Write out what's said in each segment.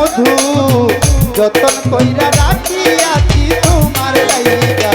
মধু যতন কইরা রাখি আছি তোমার লাইগা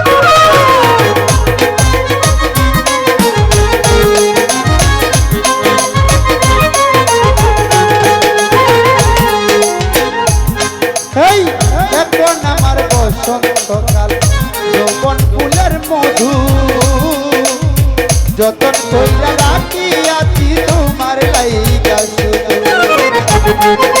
যতন কইরা রাখিয়াছি তোমার লাইগা শুধু।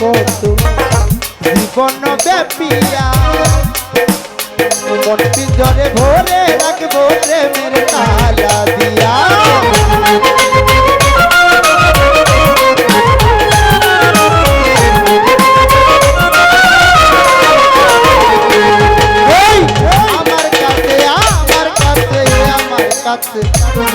কত জীবন ব্যাপিয়া। মন পিঞ্জরে ভরে রাখব প্রেমের তালা দিয়া।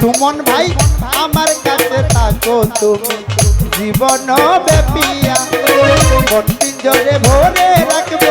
সুমন ভাই, আমার কাছে থাকো তুমি জীবন ব্যাপিয়া জলে ভরে রাখব।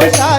ও